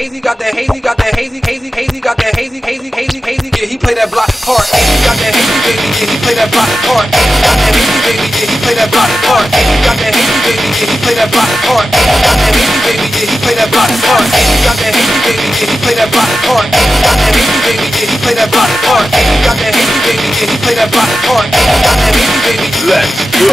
hazy, got that hazy, got that hazy, hazy, hazy, got that hazy, hazy, hazy, hazy. Yeah, he play that block hard. Hazy got that hazy, baby. Yeah, he play that block hard. Hazy got that hazy, baby. Yeah, he play that block hard. Hazy got that hazy, baby. Yeah, he play that block hard. Hazy got that hazy, baby. Yeah, he play that block hard. Hazy got that hazy, baby. Yeah, he play that block hard. Hazy got that hazy, baby. Yeah, he play that block hard. Hazy got that hazy, baby. Yeah, he play that block hard. Hazy got that hazy, baby. Let's go.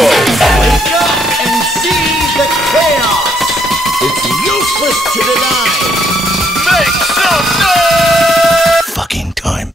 Wake up and see the chaos. It's useless to deny. Make some noise. Fucking time.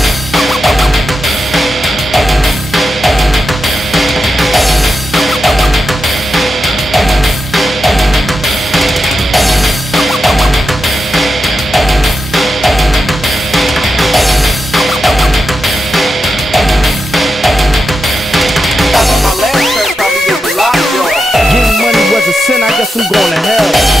My last track probably was the lockjaw. Getting money was a sin, I guess I'm going to hell.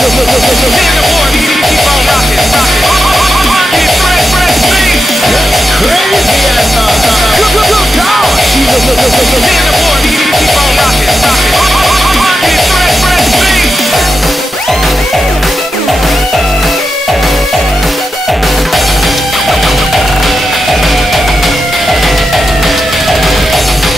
Crazy as a good, good, good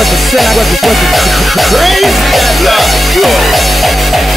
was a. I was, was, crazy. Let's.